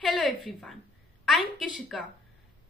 Hello everyone, I am Kishika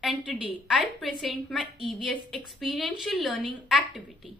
and today I'll present my EVS experiential learning activity.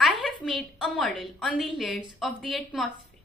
I have made a model on the layers of the atmosphere.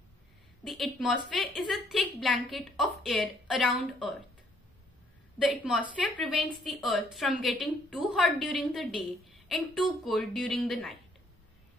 The atmosphere is a thick blanket of air around Earth. The atmosphere prevents the Earth from getting too hot during the day and too cold during the night.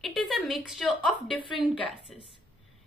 It is a mixture of different gases.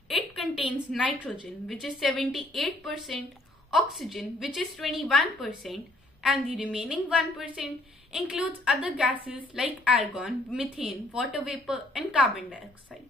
It contains nitrogen which is 78%, oxygen which is 21% and the remaining 1% includes other gases like argon, methane, water vapor and carbon dioxide.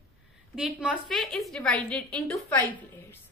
The atmosphere is divided into five layers.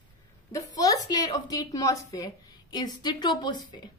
The first layer of the atmosphere is the troposphere.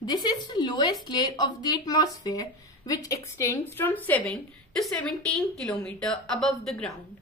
This is the lowest layer of the atmosphere which extends from 7 to 17 km above the ground.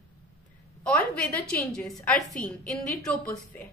All weather changes are seen in the troposphere.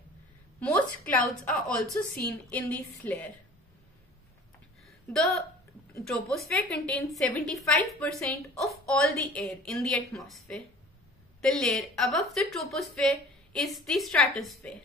Most clouds are also seen in this layer. The troposphere contains 75% of all the air in the atmosphere. The layer above the troposphere is the stratosphere.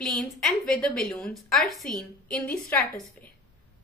Planes and weather balloons are seen in the stratosphere.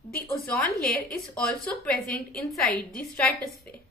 The ozone layer is also present inside the stratosphere.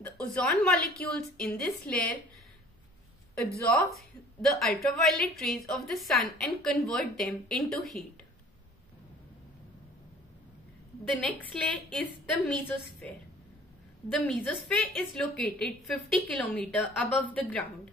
The ozone molecules in this layer absorb the ultraviolet rays of the sun and convert them into heat. The next layer is the mesosphere. The mesosphere is located 50 km above the ground.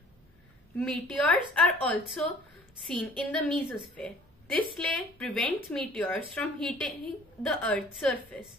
Meteors are also seen in the mesosphere. This layer prevents meteors from heating the Earth's surface.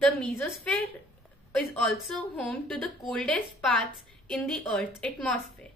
The mesosphere is also home to the coldest parts in the Earth's atmosphere.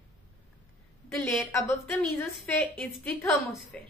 The layer above the mesosphere is the thermosphere.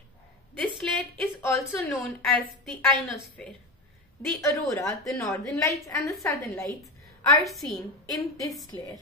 This layer is also known as the ionosphere. The aurora, the northern lights and the southern lights are seen in this layer.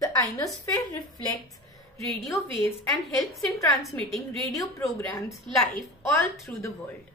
The ionosphere reflects radio waves and helps in transmitting radio programs live all through the world.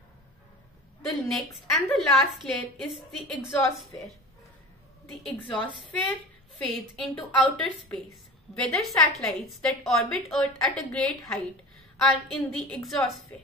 The next and the last layer is the exosphere. The exosphere fades into outer space. Weather satellites that orbit Earth at a great height are in the exosphere.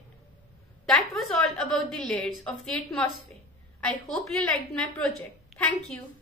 That was all about the layers of the atmosphere. I hope you liked my project. Thank you.